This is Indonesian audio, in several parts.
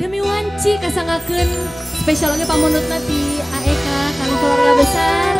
Demi wanci kasangakeun spesialnya pamunutna nanti AEK kana keluarga besar.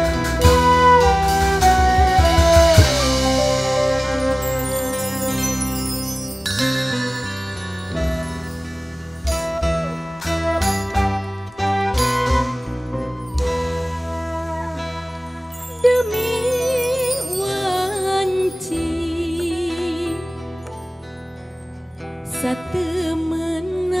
satu menajamah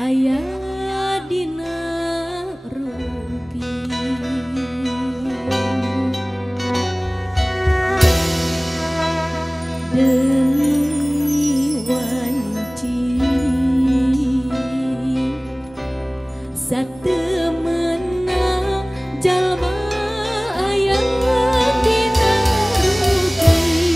ayah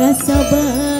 rasa bahagia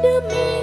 pandemi